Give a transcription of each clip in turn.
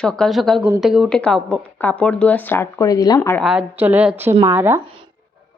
সকাল সকাল ঘুম থেকে উঠে কাপ- কাপড় ধোয়া স্টার্ট করে দিলাম। আর আজ চলে যাচ্ছে মারা।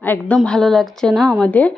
একদম ভালো লাগছে না আমাদের।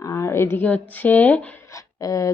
আর এদিকে হচ্ছে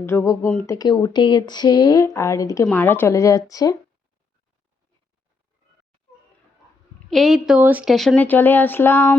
ধ্রুব ঘুম থেকে উঠে গেছে। আর এদিকে মারা চলে যাচ্ছে। এই তো স্টেশনে চলে আসলাম।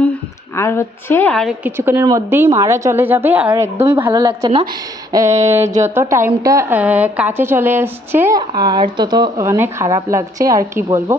আর হচ্ছে, আর কিছুক্ষণের মধ্যেই মারা চলে যাবে। আর একদমই ভালো লাগছে না। যত টাইমটা কাছে চলে এসছে, আর তত মানে খারাপ লাগছে, আর কি বলব।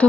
তো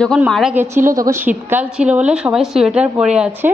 যখন মারা গেছিল, তখন শীতকাল ছিল বলে সবাই সোয়েটার পরে আছে।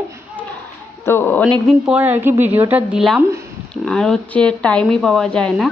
তো অনেক দিন পর আর কি ভিডিওটা দিলাম। আর হচ্ছে টাইমই পাওয়া যায় না।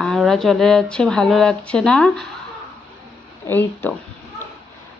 আর ওরা চলে যাচ্ছে, ভালো লাগছে না। এই তো।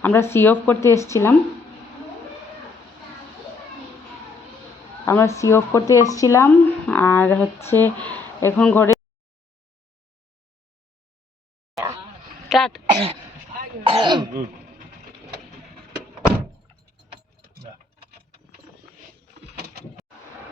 আমরা সি অফ করতে এসেছিলাম। আমরা সি অফ করতে এসেছিলাম আর হচ্ছে এখন ঘরে স্টার্ট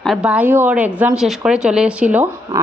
আর ভাইও ওর এক্সাম শেষ করে চলে এসেছিল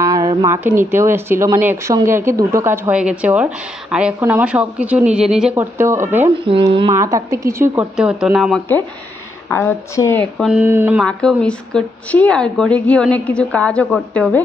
আর মাকে নিতেও এসেছিল। মানে একসঙ্গে আর কি দুটো কাজ হয়ে গেছে ওর। আর এখন আমার সব কিছু নিজে নিজে করতে হবে। মা থাকতে কিছুই করতে হতো না আমাকে। আর হচ্ছে এখন মাকেও মিস করছি আর ঘরে গিয়ে অনেক কিছু কাজও করতে হবে।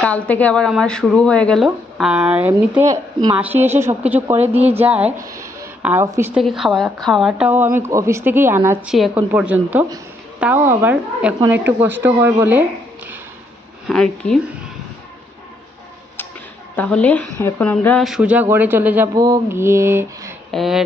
কাল থেকে আবার আমার শুরু হয়ে গেল। আর এমনিতে মাসি এসে সব কিছু করে দিয়ে যায়। আর অফিস থেকে খাওয়া, খাওয়াটাও আমি অফিস থেকেই আনাচ্ছি এখন পর্যন্ত। তাও আবার এখন একটু কষ্ট হয় বলে আর কি। তাহলে এখন আমরা সোজা গড়ে চলে যাব, গিয়ে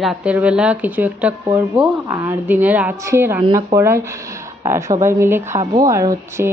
রাতের বেলা কিছু একটা করব আর দিনের আছে রান্না করার, আর সবাই মিলে খাব। আর হচ্ছে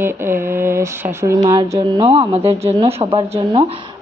শাশুড়ি মার জন্য, আমাদের জন্য, সবার জন্য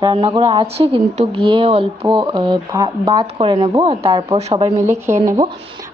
রান্না করা আছে, কিন্তু গিয়ে অল্প ভাত করে নেব তারপর সবাই মিলে খেয়ে নেব।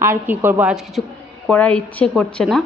আর কি করব? আজ কিছু করার ইচ্ছে করছে না।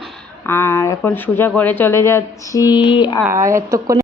আর এখন সোজা ঘরে চলে যাচ্ছি আর এতক্ষণে